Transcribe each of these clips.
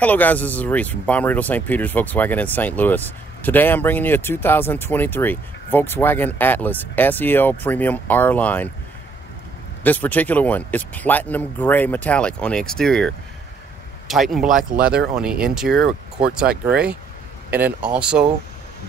Hello guys, this is Reese from Bommarito St. Peter's Volkswagen in St. Louis. Today I'm bringing you a 2023 Volkswagen Atlas SEL Premium R-Line. This particular one is platinum gray metallic on the exterior, Titan black leather on the interior, quartzite gray, and then also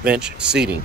bench seating.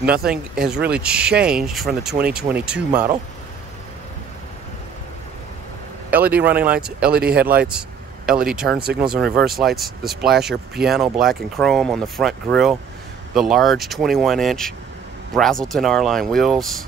Nothing has really changed from the 2022 model. LED running lights, LED headlights, LED turn signals and reverse lights, the splasher piano black and chrome on the front grille, the large 21 inch Braselton R-Line wheels,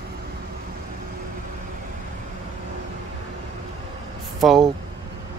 faux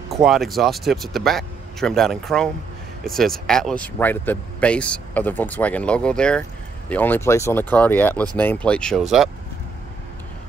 quad exhaust tips at the back, trimmed out in chrome. It says Atlas right at the base of the Volkswagen logo there. The only place on the car the Atlas nameplate shows up.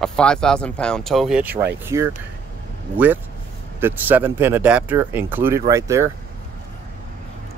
A 5,000 pound tow hitch right here with the seven pin adapter included right there.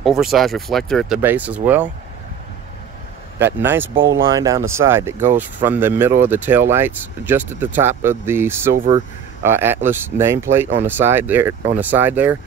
Oversized reflector at the base as well. That nice bow line down the side that goes from the middle of the tail lights just at the top of the silver uh, Atlas nameplate on the side there on the side there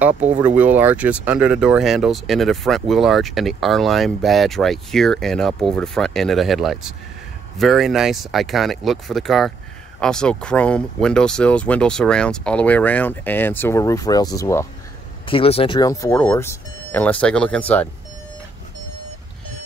up over the wheel arches under the door handles into the front wheel arch and the R-Line badge right here and up over the front end of the headlights very nice iconic look for the car also chrome window sills, window surrounds all the way around, and silver roof rails as well. Keyless entry on four doors, and let's take a look inside.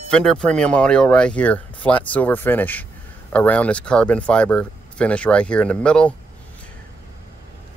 Fender premium audio right here, flat silver finish around this carbon fiber finish right here in the middle.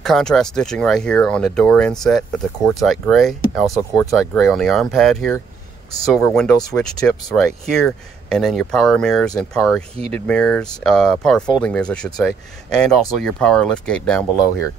Contrast stitching right here on the door inset with the quartzite gray, also quartzite gray on the arm pad here. Silver window switch tips right here and then your power mirrors and power heated mirrors, uh, power folding mirrors, I should say, and also your power lift gate down below here.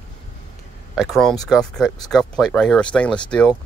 A chrome scuff scuff plate right here, a stainless steel.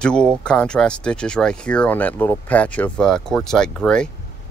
Dual contrast stitches right here on that little patch of uh, quartzite gray.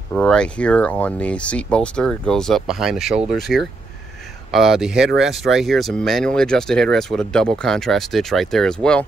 Right here on the seat bolster, it goes up behind the shoulders here. Uh, the headrest right here is a manually adjusted headrest with a double contrast stitch right there as well.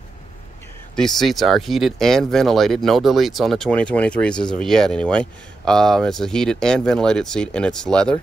These seats are heated and ventilated. No deletes on the 2023s as of yet, anyway. Um, it's a heated and ventilated seat, and it's leather.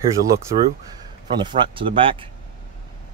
Here's a look through from the front to the back.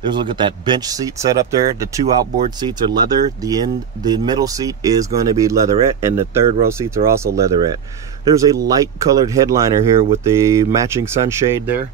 There's a look at that bench seat set up there. The two outboard seats are leather. The end, the middle seat is going to be leatherette, and the third row seats are also leatherette. There's a light colored headliner here with the matching sunshade there.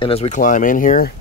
And as we climb in here,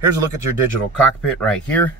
Here's a look at your digital cockpit right here.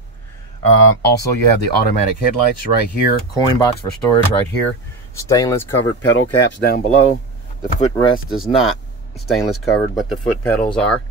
Um, also, you have the automatic headlights right here. Coin box for storage right here. Stainless covered pedal caps down below. The footrest is not stainless covered, but the foot pedals are.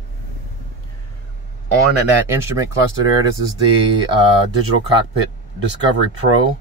On that instrument cluster there, this is the uh, Digital Cockpit Discovery Pro.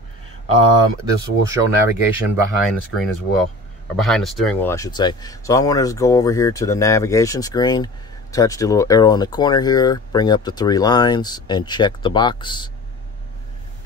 Um, this will show navigation behind the screen as well, or behind the steering wheel, I should say. So I want to go over here to the navigation screen touch the little arrow in the corner here, bring up the three lines and check the box.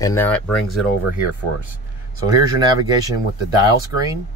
And now it brings it over here for us. So here's your navigation with the dial screen.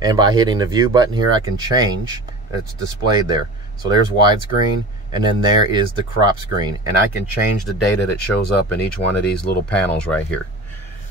And by hitting the view button here, I can change. It's displayed there. So there's widescreen and then there is the crop screen. And I can change the data that shows up in each one of these little panels right here.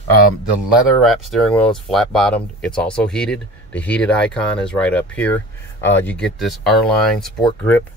Um, the leather wrap steering wheel is flat bottomed. It's also heated. The heated icon is right up here. Uh, you get this R-Line sport grip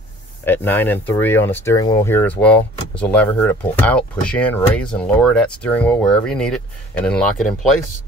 at 9 and 3 on the steering wheel here as well. There's a lever here to pull out, push in, raise, and lower that steering wheel wherever you need it, and then lock it in place.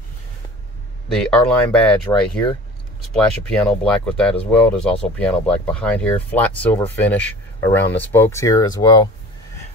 The R-Line badge right here. Splash of piano black with that as well. There's also piano black behind here. Flat silver finish around the spokes here as well.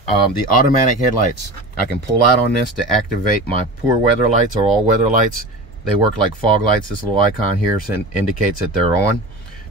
Um, the automatic headlights. I can pull out on this to activate my poor weather lights or all weather lights. They work like fog lights. This little icon here indicates that they're on.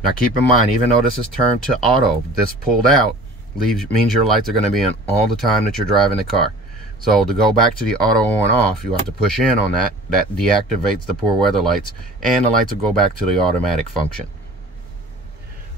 Now keep in mind, even though this is turned to auto, this pulled out leaves means your lights are going to be on all the time that you're driving the car. So to go back to the auto on off, you have to push in on that. That deactivates the poor weather lights and the lights will go back to the automatic function.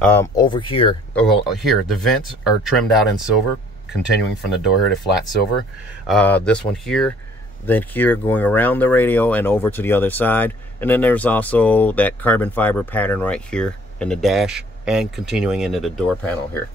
Um, over here, oh, well, here, the vents are trimmed out in silver, continuing from the door here to flat silver. Uh, this one here, then here going around the radio and over to the other side. And then there's also that carbon fiber pattern right here in the dash and continuing into the door panel here.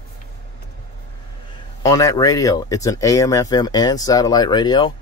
On that radio, it's an AM, FM, and satellite radio.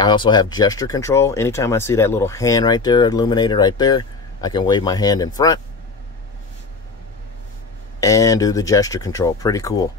I also have gesture control. Anytime I see that little hand right there, illuminated right there, I can wave my hand in front. and do the gesture control. Pretty cool.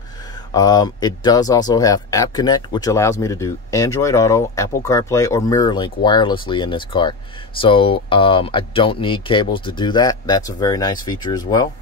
Um, it does also have App Connect, which allows me to do Android Auto, Apple CarPlay, or MirrorLink wirelessly in this car. So um, I don't need cables to do that. That's a very nice feature as well.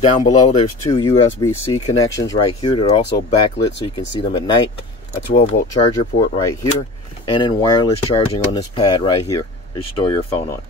Down below, there's two USB-C connections right here that are also backlit so you can see them at night. A 12-volt charger port right here, and then wireless charging on this pad right here you store your phone on.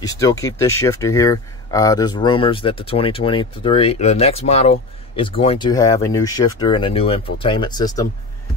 You still keep this shifter here. Uh, there's rumors that the 2023, the next model is going to have a new shifter and a new infotainment system.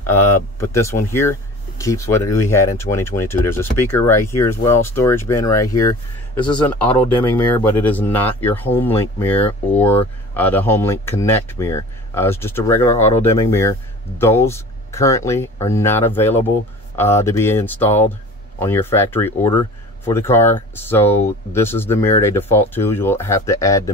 Uh, but this one here keeps what we had in 2022. There's a speaker right here as well, storage bin right here. This is an auto dimming mirror, but it is not your HomeLink mirror or uh, the HomeLink Connect mirror. Uh, it's just a regular auto dimming mirror. Those currently are not available uh, to be installed on your factory order for the car. So this is the mirror they default to. You'll have to add the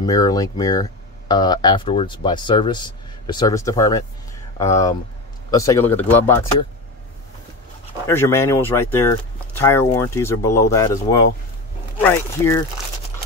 MirrorLink mirror uh, afterwards by service, the service department. Um, let's take a look at the glove box here. There's your manuals right there. Tire warranties are below that as well. Right here,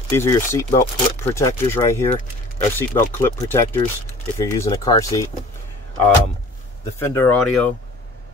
these are your seatbelt clip protectors right here. Or seatbelt clip protectors if you're using a car seat. Um, the Fender Audio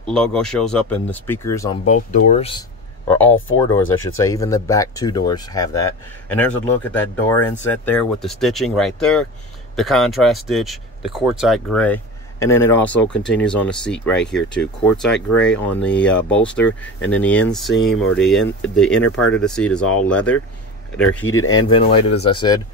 logo shows up in the speakers on both doors or all four doors I should say even the back two doors have that and there's a look at that door inset there with the stitching right there the contrast stitch the quartzite gray and then it also continues on the seat right here too. Quartzite gray on the uh, bolster and then the inseam or the in the inner part of the seat is all leather. They're heated and ventilated as I said.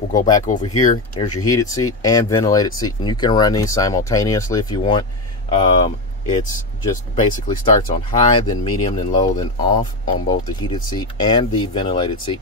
We'll go back over here. There's your heated seat and ventilated seat and you can run these simultaneously if you want. Um, it's just basically starts on high, then medium, then low, then off on both the heated seat and the ventilated seat.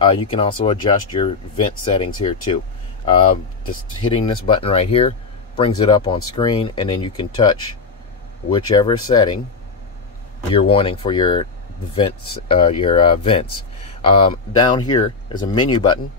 Uh, you can also adjust your vent settings here too. Uh, just hitting this button right here brings it up on screen and then you can touch whichever setting you're wanting for your vents, uh, your uh, vents. Um, down here is a menu button.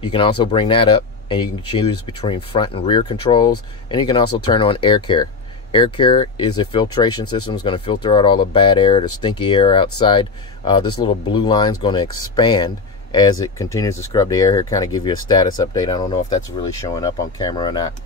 You can also bring that up and you can choose between front and rear controls and you can also turn on air care. Air care is a filtration system. It's going to filter out all the bad air, the stinky air outside. Uh, this little blue line is going to expand as it continues to scrub the air here, kind of give you a status update. I don't know if that's really showing up on camera or not.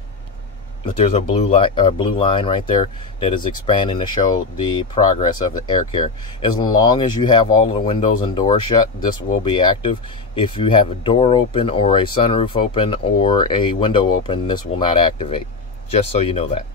But there's a blue light, uh, blue line right there that is expanding to show the progress of the air care. As long as you have all the windows and doors shut, this will be active. If you have a door open or a sunroof open or a window open, this will not activate. Just so you know that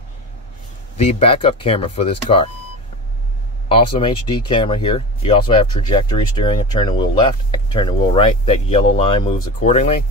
the backup camera for this car. Awesome HD camera here. You also have trajectory steering. I turn the wheel left, I can turn the wheel right. That yellow line moves accordingly.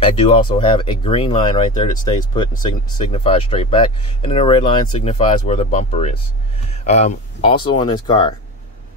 I do also have a green line right there that stays put and sign signifies straight back. And then a red line signifies where the bumper is. Um, also on this car,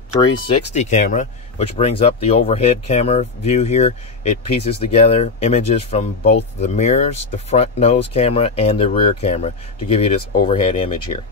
360 camera which brings up the overhead camera view here. It pieces together images from both the mirrors, the front nose camera, and the rear camera to give you this overhead image here.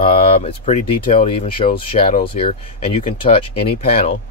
Um, it's pretty detailed, it even shows shadows here, and you can touch any panel,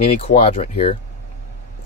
any quadrant here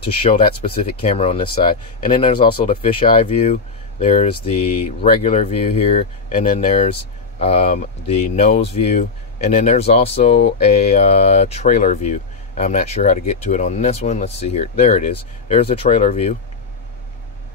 to show that specific camera on this side. And then there's also the fisheye view, there's the regular view here, and then there's um, the nose view, and then there's also a uh, trailer view. I'm not sure how to get to it on this one. Let's see here. There it is. There's the trailer view.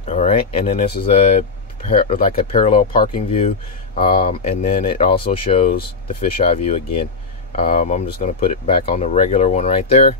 All right, and then this is a like a parallel parking view, um, and then it also shows the fisheye view again. Um, I'm just going to put it back on the regular one right there,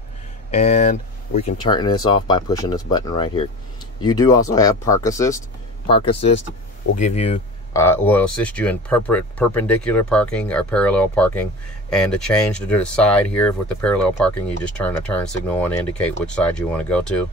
and we can turn this off by pushing this button right here. You do also have park assist. Park assist will give you uh, will assist you in perp perpendicular parking or parallel parking. And to change to the side here with the parallel parking, you just turn the turn signal on to indicate which side you want to go to.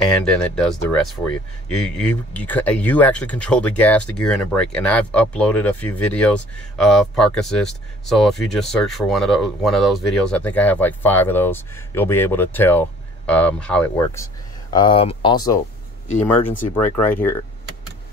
And then it does the rest for you. You you you you actually control the gas, the gear, and the brake. And I've uploaded a few videos of Park Assist. So if you just search for one of those one of those videos, I think I have like five of those. You'll be able to tell um, how it works. Um, also, the emergency brake right here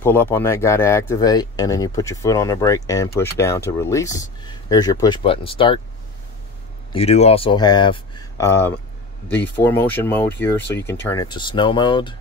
pull up on that guy to activate and then you put your foot on the brake and push down to release here's your push button start you do also have um, the four motion mode here so you can turn it to snow mode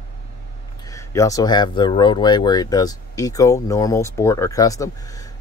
you also have the roadway where it does eco normal sport or custom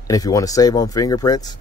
and if you want to save on fingerprints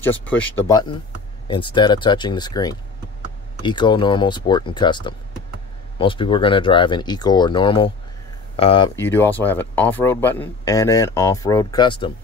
just push the button instead of touching the screen eco normal sport and custom Most people are going to drive in eco or normal. Uh, you do also have an off-road button and an off-road custom.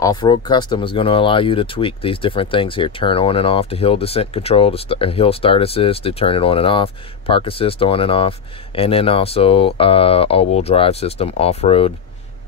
Off-road custom is going to allow you to tweak these different things here. Turn on and off the hill descent control, the st hill start assist, to turn it on and off, park assist on and off, and then also uh, all-wheel drive system off-road.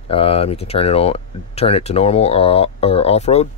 Um, you can turn it on, turn it to normal or, or off-road.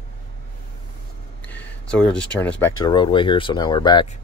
So we'll just turn this back to the roadway here. So now we're back.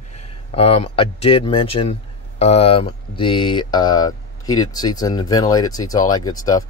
Um, I did mention um, the uh, heated seats and ventilated seats, all that good stuff.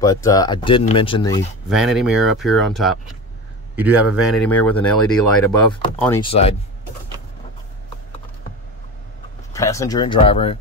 But uh, I didn't mention the vanity mirror up here on top. You do have a vanity mirror with an LED light above on each side. Passenger and driver.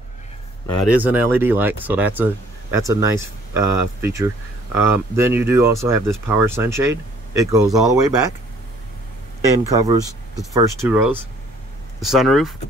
Now it is an LED light, so that's a that's a nice uh, feature. Um, then you do also have this power sunshade. It goes all the way back and covers the first two rows. The sunroof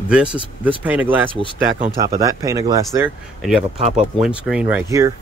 this is this pane of glass will stack on top of that pane of glass there, and you have a pop-up windscreen right here.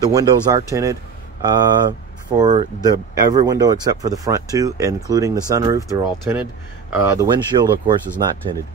The windows are tinted uh, for the every window except for the front two, including the sunroof. They're all tinted. Uh, the windshield, of course, is not tinted.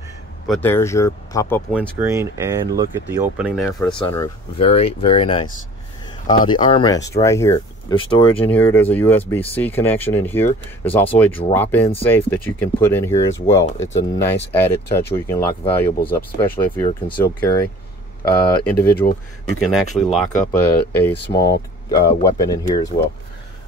But there's your pop-up windscreen, and look at the opening there for the sunroof. Very, very nice. Uh, the armrest right here. There's storage in here. There's a USB-C connection in here. There's also a drop-in safe that you can put in here as well. It's a nice added touch where you can lock valuables up, especially if you're a concealed carry uh, individual. You can actually lock up a, a small uh, weapon in here as well.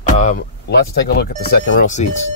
Um, let's take a look at the second row seats.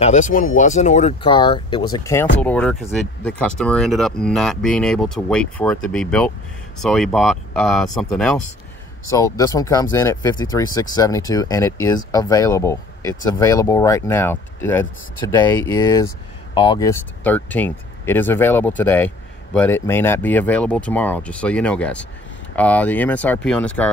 Now this one was an ordered car. It was a canceled order because the customer ended up not being able to wait for it to be built. So he bought uh, something else. So this one comes in at 53,672 and it is available. It's available right now. It's, today is August 13th. It is available today, but it may not be available tomorrow, just so you know, guys. Uh, the MSRP on this car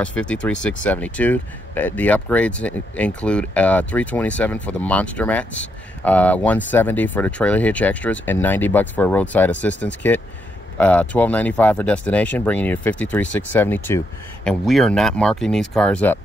is 53,672. Uh, the upgrades include uh, 327 for the monster mats, uh, 170 for the trailer hitch extras, and 90 bucks for a roadside assistance kit. Uh, 12.95 for destination, bringing you to 53.672. And we are not marking these cars up.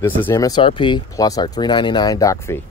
This is MSRP plus our 3.99 dock fee.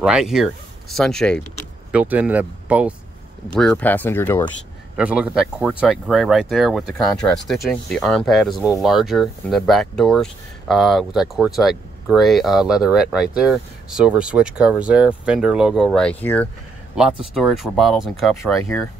Right here, sunshade built into both rear passenger doors. There's a look at that quartzite gray right there with the contrast stitching. The arm pad is a little larger in the back doors uh, with that quartzite gray uh, leatherette right there. Silver switch covers there. Fender logo right here. Lots of storage for bottles and cups right here.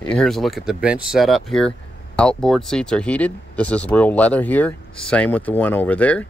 Here's a look at the bench setup here. Outboard seats are heated. This is real leather here. Same with the one over there.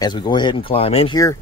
As we go ahead and climb in here,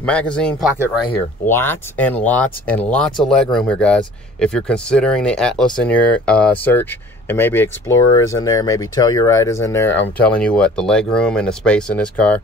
magazine pocket right here. Lots and lots and lots of leg room here, guys. If you're considering the Atlas in your uh, search, and maybe Explorer is in there, maybe Telluride is in there, I'm telling you what, the leg room and the space in this car,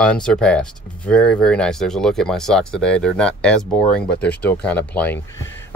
unsurpassed. Very, very nice. There's a look at my socks today. They're not as boring, but they're still kind of plain.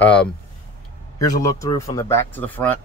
Um, Here's a look through from the back to the front.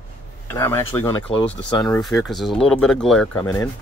And I'm actually going to close the sunroof here because there's a little bit of glare coming in.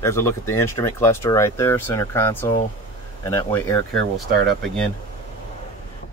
There's a look at the instrument cluster right there, center console. And that way air care will start up again.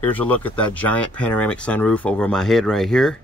Here's a look at that giant panoramic sunroof over my head right here.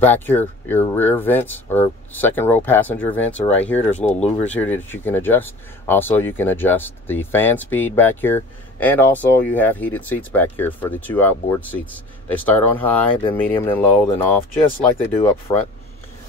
Back here, your rear vents or second row passenger vents are right here. There's little louvers here that you can adjust. Also, you can adjust the fan speed back here and also you have heated seats back here for the two outboard seats. They start on high, then medium, then low, then off, just like they do up front.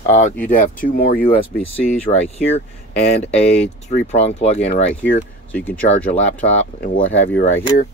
Uh, you'd have two more USB-Cs right here and a three-prong plug-in right here. So you can charge your laptop and what have you right here.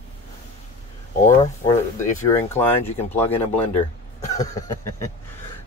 Or, or if you're inclined, you can plug in a blender.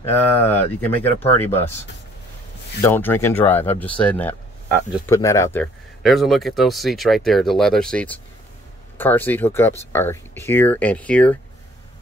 uh, you can make it a party bus. Don't drink and drive. I'm just saying that. I'm just putting that out there. There's a look at those seats right there, the leather seats car seat hookups are here and here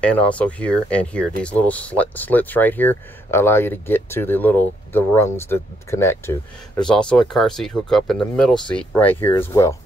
and also here and here. These little slits right here allow you to get to the little the rungs to connect to. There's also a car seat hookup in the middle seat right here as well.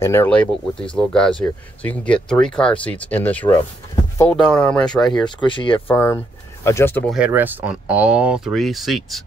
And they're labeled with these little guys here. So you can get three car seats in this row. Fold down armrest right here, squishy yet firm. Adjustable headrest on all three seats.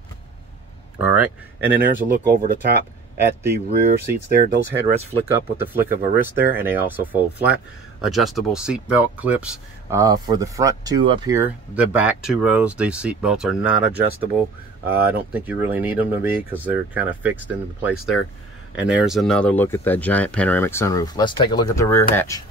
All right. And then there's a look over the top at the rear seats there. Those headrests flick up with the flick of a wrist there, and they also fold flat. Adjustable seat belt clips uh, for the front two up here. The back two rows, these seat belts are not adjustable. Uh, I don't think you really need them to be because they're kind of fixed into place there. And there's another look at that giant panoramic sunroof. Let's take a look at the rear hatch.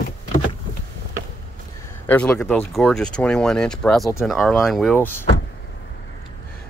There's a look at those gorgeous 21 inch Braselton R-Line wheels.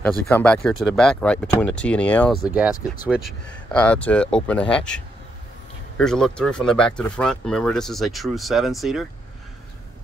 As we come back here to the back, right between the T and the L is the gasket switch uh, to open the hatch. Here's a look through from the back to the front. Remember, this is a true seven-seater.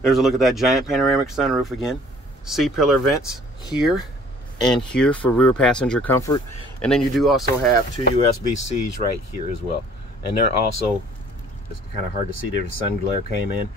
There's a look at that giant panoramic sunroof again. C-pillar vents here and here for rear passenger comfort. And then you do also have two USB-Cs right here as well. And they're also, it's kind of hard to see there, the sun glare came in.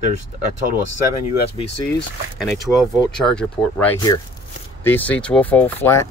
There's a total of seven USB-Cs and a 12 volt charger port right here. These seats will fold flat.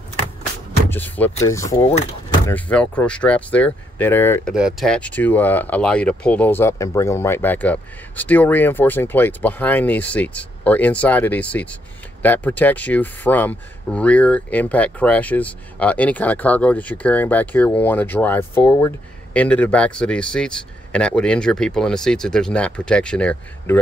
Just flip these forward. There's Velcro straps there that are attached to uh, allow you to pull those up and bring them right back up. Steel reinforcing plates behind these seats or inside of these seats. That protects you from rear impact crashes. Uh, any kind of cargo that you're carrying back here will want to drive forward into the backs of these seats and that would injure people in the seats if there's not protection there.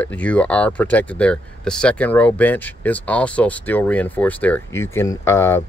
You are protected there. The second row bench is also still reinforced there. You can uh,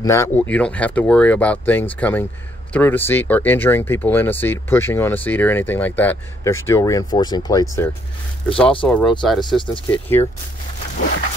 not, you don't have to worry about things coming through the seat or injuring people in a seat, pushing on a seat or anything like that. They're still reinforcing plates there. There's also a roadside assistance kit here.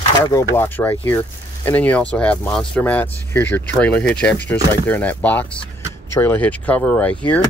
Cargo blocks right here. And then you also have monster mats. Here's your trailer hitch extras right there in that box. Trailer hitch cover right here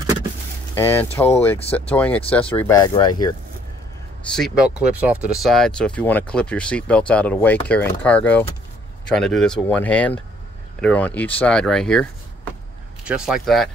and tow towing accessory bag right here. Seatbelt clips off to the side, so if you want to clip your seatbelts out of the way carrying cargo, trying to do this with one hand, they're on each side right here, just like that.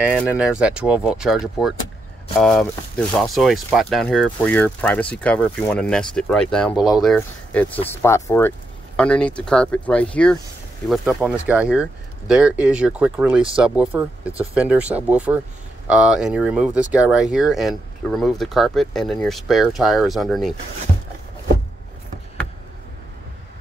And then there's that 12 volt charger port. Um, there's also a spot down here for your privacy cover if you want to nest it right down below there. It's a spot for it. Underneath the carpet right here, you lift up on this guy here, there is your quick release subwoofer. It's a Fender subwoofer. Uh, and you remove this guy right here and remove the carpet and then your spare tire is underneath.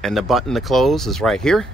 And the button to close is right here.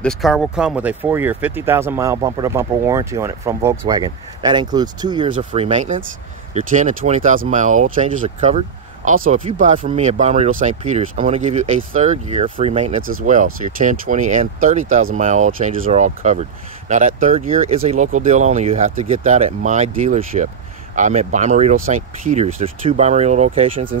This car will come with a four-year, 50,000 mile bumper-to-bumper warranty on it from Volkswagen. That includes two years of free maintenance. Your 10 and 20,000 mile oil changes are covered. Also, if you buy from me at Bommarito St. Peter's, I'm going to give you a third year free maintenance as well. So your 10, 20, and 30,000 mile oil changes are all covered. Now that third year is a local deal only. You have to get that at my dealership. I'm at Bommarito St. Peter's. There's two Bommarito locations in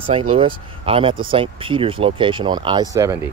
St. Louis. I'm at the St. Peter's location on I-70.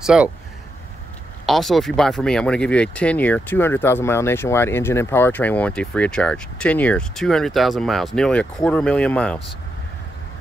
So, also, if you buy from me, I'm going to give you a 10-year, 200,000 mile nationwide engine and powertrain warranty free of charge. 10 years, 200,000 miles, nearly a quarter million miles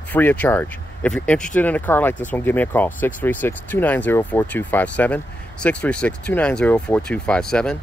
free of charge. If you're interested in a car like this one, give me a call, 636-290-4257, 636-290-4257.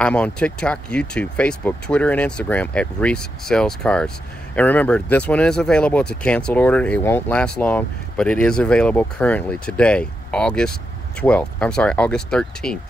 I'm on TikTok, YouTube, Facebook, Twitter, and Instagram at Reese Sells Cars. And remember, this one is available. It's a canceled order. It won't last long, but it is available currently today, August 12th. I'm sorry, August 13th,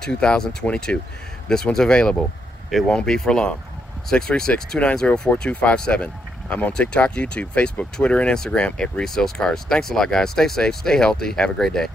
2022. This one's available. It won't be for long. 636-290-4257. I'm on TikTok, YouTube, Facebook, Twitter, and Instagram at Reese Sells Cars. Thanks a lot, guys. Stay safe, stay healthy. Have a great day.